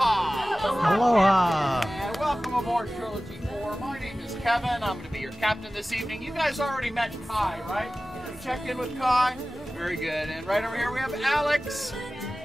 Aloha! Aloha! And welcome aboard Trilogy 4. My name is Kevin. I'm going to be your captain this evening. You guys already met Kai, right? You checked in with Kai? Very good. And right over here we have Alex.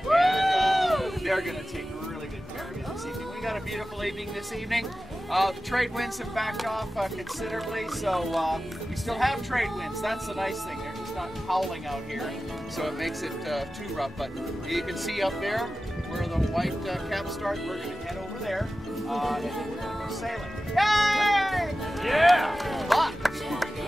Uh, they're going to take really good care of you this evening. We got a beautiful evening this evening. Uh, the trade winds have backed off uh, considerably, so uh, we still have trade winds. That's the nice thing. They're just not howling out here, so it makes it uh, too rough. But you can see up there where the white uh, caps start. We're going to head over there, uh, and then we're going to go sailing. Yay! Yeah! But before we do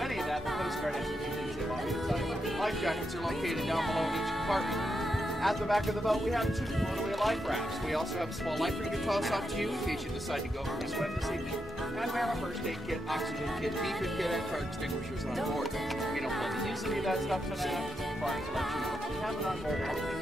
any of that, the Coast Guard has a few things they want me to tell you. Life jackets are located down below in each compartment. At the back of the boat, we have two floataway life rafts. We also have a small life ring to toss off to you in case you decide to go for a swim this evening. And we have a first aid kit, oxygen kit, beeper kit, and fire extinguishers on board. We don't plan to use any of that stuff tonight. I'm just required to let you know. We have it on board. Everything's in order.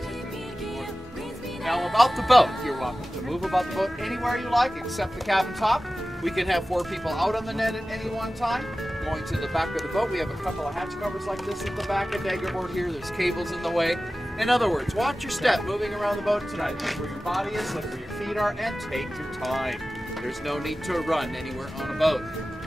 Now about the boat, you're welcome to move about the boat anywhere you like except the cabin top. We can have four people out on the net at any one time. Going to the back of the boat, we have a couple of hatch covers like this at the back of Daggerboard here. There's cables in the way. In other words, watch your step moving around the boat tonight. Look where your body is, look where your feet are, and take your time. There's no need to run anywhere on a boat.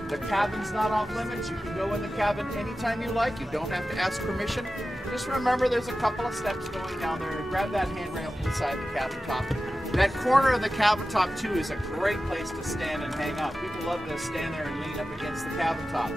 The cabin's not off limits. You can go in the cabin anytime you like. You don't have to ask permission. Just remember there's a couple of steps going down there. Grab that handrail inside the cabin top. That corner of the cabin top too is a great place to stand and hang out. People love to stand there and lean up against the cabin top.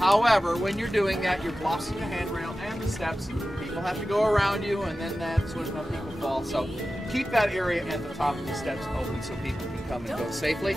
However, when you're doing that, you're blocking the handrail and the steps. People have to go around you, and then that's when people fall. So keep that area at the top of the steps open so people can come and go safely.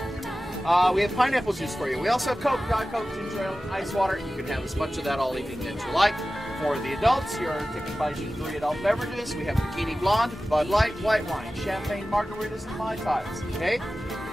Uh, we have pineapple juice for you. We also have Coke, Diet Coke, ginger ale, ice water. You can have as much of that all evening as you like. For the adults, your ticket buys you three adult beverages. We have Bikini Blonde, Bud Light, white wine, champagne, margaritas, and Mai Tais. Okay?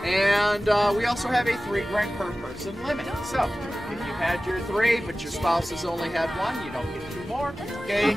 And uh, we also have a three drink per person limit. So, if you had your three, but your spouse has only had one, you don't get two more. Okay?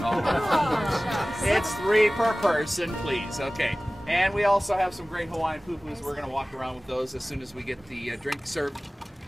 Oh. it's three per person, please. Okay. And we also have some great Hawaiian pupus. We're going to walk around with those as soon as we get the uh, drink served.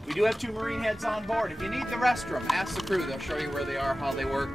We do have two marine heads on board. If you need the restroom, ask the crew. They'll show you where they are, how they work.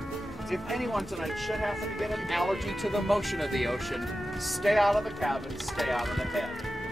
If anyone tonight should happen to get an allergy to the motion of the ocean, stay out of the cabin, stay out of the head.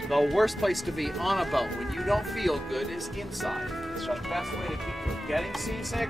The worst place to be on a boat when you don't feel good is inside. So the best way to keep from getting seasick,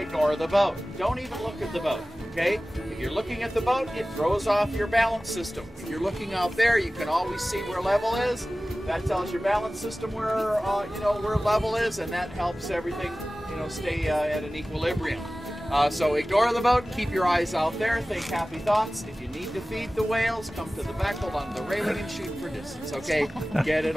ignore the boat. Don't even look at the boat, okay? If you're looking at the boat, it throws off your balance system. If you're looking out there, you can always see where level is. That tells your balance system where, uh, you know, where level is, and that helps everything, you know, stay uh, at an equilibrium. Uh, so ignore the boat, keep your eyes out there, think happy thoughts. If you need to feed the whales, come to the back, hold on to the railing and shoot for distance, okay? Get it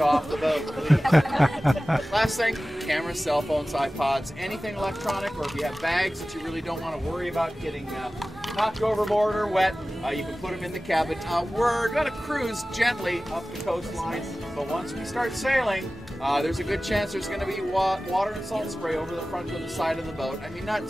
off the boat, please. Last thing, cameras, cell phones, iPods, anything electronic, or if you have bags that you really don't want to worry about getting uh, knocked overboard or wet, uh, you can put them in the cabin. Uh, we're going to cruise gently up the coastline, but once we start sailing, uh, there's a good chance there's going to be wa- water and salt spray over the front or the side of the boat. I mean, not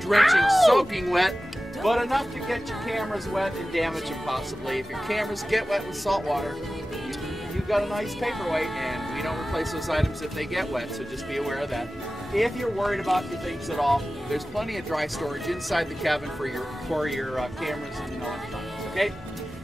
drenching, soaking wet, but enough to get your cameras wet and damage them possibly. If your cameras get wet with salt water, you, you've got a nice paperweight, and we don't replace those items if they get wet, so just be aware of that. If you're worried about your things at all, there's plenty of dry storage inside the cabin for your for your uh, cameras and electronics. Okay.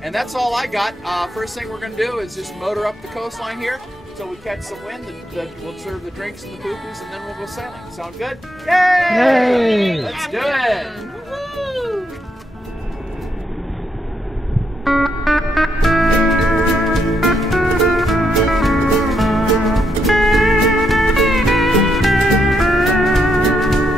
And that's all I got. Uh, first thing we're going to do is just motor up the coastline here. until we catch some wind. The, we'll serve the drinks and the poopies, and then we'll go sailing. Sound good? Yay! Yay! Let's do it!